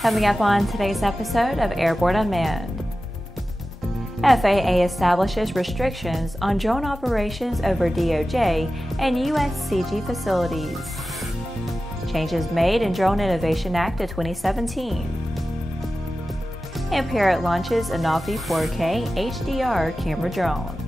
Coming up on today's episode of Airborne Unmanned. FAA establishes restrictions on drone operations over DOJ and USCG facilities. Changes made in Drone Innovation Act of 2017. And Parrot launches Anafi 4K HDR camera drone.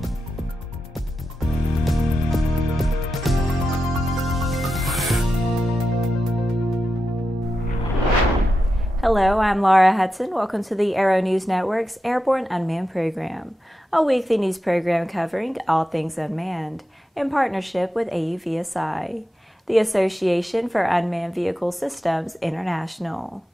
Hello, I'm Laura Hudson. Welcome to the Aero News Network's Airborne Unmanned program, a weekly news program covering all things unmanned in partnership with AUVSI, the Association for Unmanned Vehicle Systems International.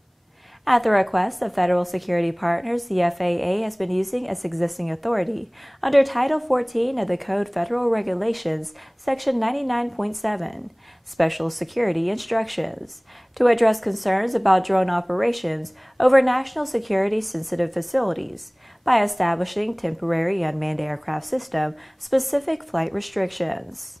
At the request of federal security partners, the FAA has been using its existing authority under Title 14 of the Code Federal Regulations, Section 99.7, Special Security Instructions, to address concerns about drone operations over national security sensitive facilities by establishing temporary unmanned aircraft system specific flight restrictions.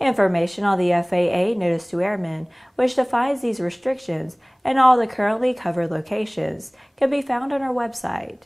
Information on the FAA Notice to Airmen, which defines these restrictions and all the currently covered locations, can be found on our website.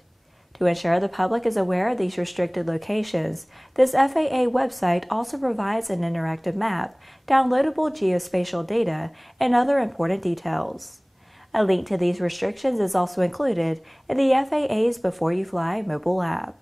To ensure the public is aware of these restricted locations, this FAA website also provides an interactive map, downloadable geospatial data, and other important details. A link to these restrictions is also included in the FAA's B4UFLY mobile app.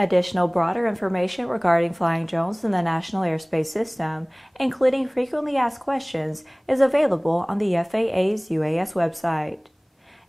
Additional broader information regarding flying drones in the National Airspace System, including frequently asked questions, is available on the FAA's UAS website.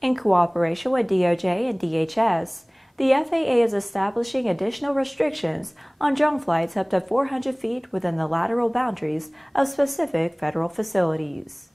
In cooperation with DOJ and DHS, the FAA is establishing additional restrictions on drone flights up to 400 feet within the lateral boundaries of specific federal facilities.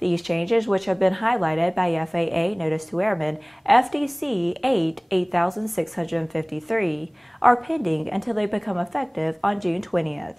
These changes, which have been highlighted by FAA Notice to Airmen FDC 8 8653, are pending until they become effective on June 20th.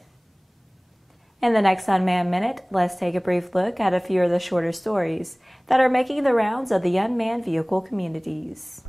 In the next Unmanned Minute, let's take a brief look at a few of the shorter stories that are making the rounds of the unmanned vehicle communities.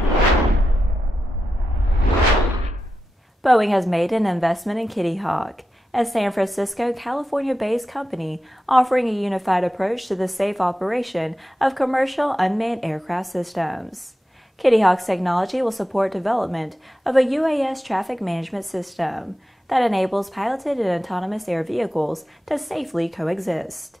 Boeing has made an investment in Kittyhawk a San Francisco, California based company offering a unified approach to the safe operation of commercial unmanned aircraft systems. Kittyhawk's technology will support development of a UAS traffic management system that enables piloted and autonomous air vehicles to safely coexist.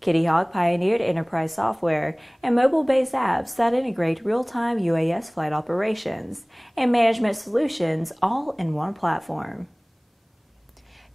Kittyhawk pioneered enterprise software and mobile based apps that integrate real time UAS flight operations and management solutions all in one platform.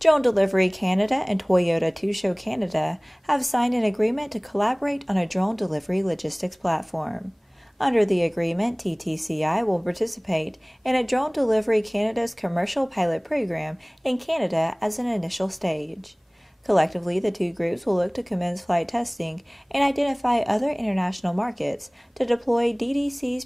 Drone Delivery Canada and Toyota Tsusho Canada have signed an agreement to collaborate on a drone delivery logistics platform. Under the agreement, TTCI will participate in a Drone Delivery Canada's commercial pilot program in Canada as an initial stage. Collectively, the two groups will look to commence flight testing and identify other international markets to deploy DDC's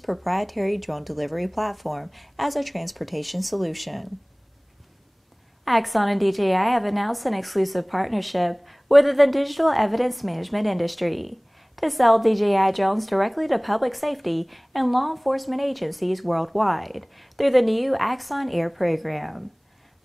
proprietary drone delivery platform as a transportation solution. Axon and DJI have announced an exclusive partnership with the digital evidence management industry to sell DJI drones directly to public safety and law enforcement agencies worldwide through the new Axon Air program.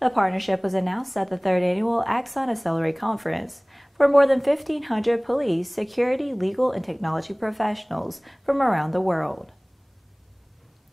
The partnership was announced at the third annual Axon Accelerate Conference for more than 1,500 police, security, legal, and technology professionals from around the world.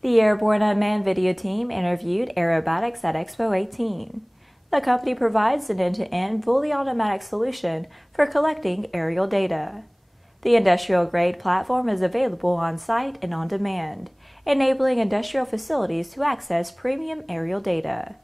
The Airborne Unmanned video team interviewed Airobotics at Expo 18. The company provides an end to end, fully automatic solution for collecting aerial data. The industrial grade platform is available on site and on demand, enabling industrial facilities to access premium aerial data.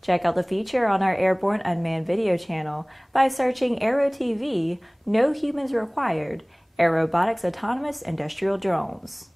Check out the feature on our Airborne Unmanned video channel by searching Aero TV No Humans Required Airobotics Autonomous Industrial Drones.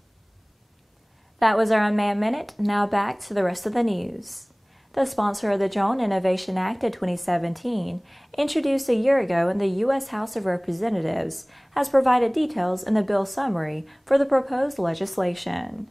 That was our Unmanned Minute. Now back to the rest of the news the sponsor of the Drone Innovation Act of 2017, introduced a year ago in the U.S. House of Representatives, has provided details in the bill summary for the proposed legislation.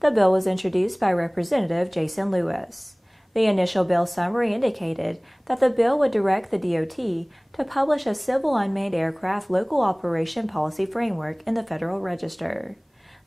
The bill was introduced by Representative Jason Lewis. The initial bill summary indicated that the bill would direct the DOT to publish a civil unmanned aircraft local operation policy framework in the Federal Register.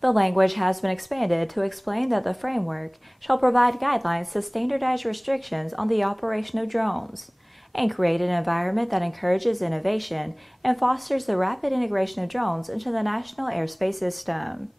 The language has been expanded to explain that the framework shall provide guidelines to standardize restrictions on the operation of drones, and create an environment that encourages innovation and fosters the rapid integration of drones into the national airspace system.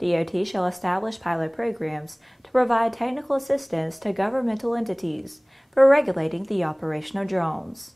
DOT shall establish pilot programs to provide technical assistance to governmental entities for regulating the operation of drones.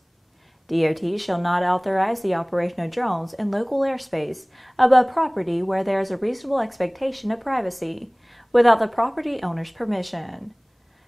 DOT shall not authorize the operation of drones in local airspace above property where there is a reasonable expectation of privacy without the property owner's permission.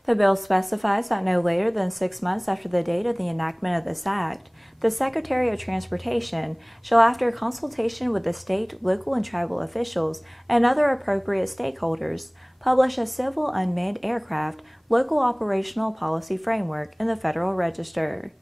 The bill specifies that no later than six months after the date of the enactment of this Act, the Secretary of Transportation shall, after consultation with the state, local, and tribal officials and other appropriate stakeholders, publish a civil unmanned aircraft local operational policy framework in the Federal Register.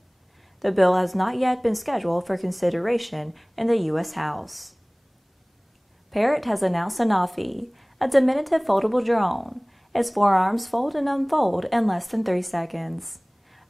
The bill has not yet been scheduled for consideration in the U.S. House. Parrot has announced Anafi, a diminutive foldable drone. Its four arms fold and unfold in less than three seconds.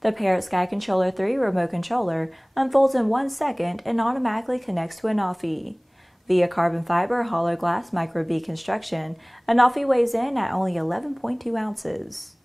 The Parrot Skycontroller 3 remote controller unfolds in one second and automatically connects to Anafi. Via carbon fiber hollow glass microbead construction, Anafi weighs in at only 11.2 ounces.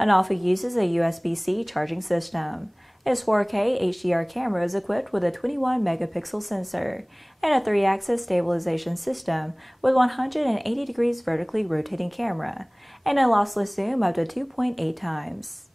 Anafi uses a USB-C charging system. Its 4K HDR camera is equipped with a 21 megapixel sensor and a 3-axis stabilization system with 180 degrees vertically rotating camera and a lossless zoom up to 2.8 times.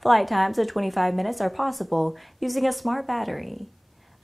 Flight times of 25 minutes are possible using a smart battery.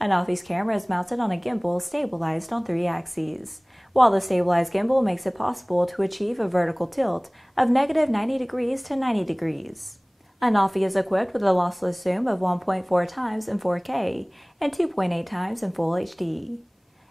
Anafi's camera is mounted on a gimbal stabilized on three axes, while the stabilized gimbal makes it possible to achieve a vertical tilt of negative 90 degrees to 90 degrees. Anafi is equipped with a lossless zoom of 1.4 times in 4K and 2.8 times in Full HD.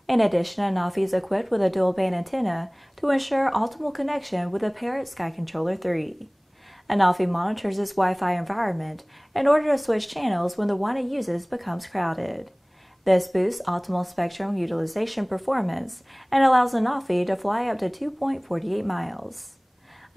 In addition, Anafi is equipped with a dual band antenna to ensure optimal connection with the Parrot Skycontroller 3. Anafi monitors its Wi-Fi environment in order to switch channels when the one it uses becomes crowded. This boosts optimal spectrum utilization performance and allows Anafi to fly up to 2.48 miles.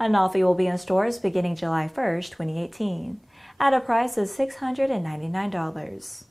Anafi will be in stores beginning July 1, 2018, at a price of $699.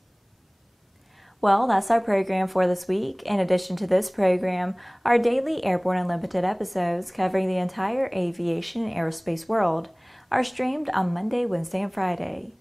Well, that's our program for this week. In addition to this program, our daily Airborne Unlimited episodes covering the entire aviation and aerospace world are streamed on Monday, Wednesday, and Friday.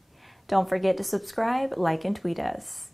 Don't forget to subscribe, like, and tweet us.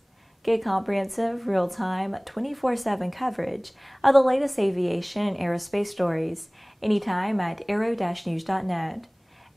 Get comprehensive, real time, 24 7 coverage of the latest aviation and aerospace stories anytime at aero news.net.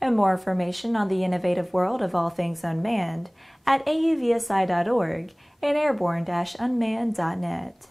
And more information on the innovative world of all things unmanned at auvsi.org and airborne unmanned.net.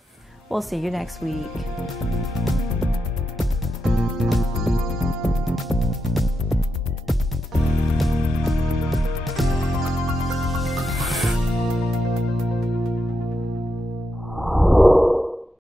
We'll see you next week.